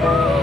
Bye.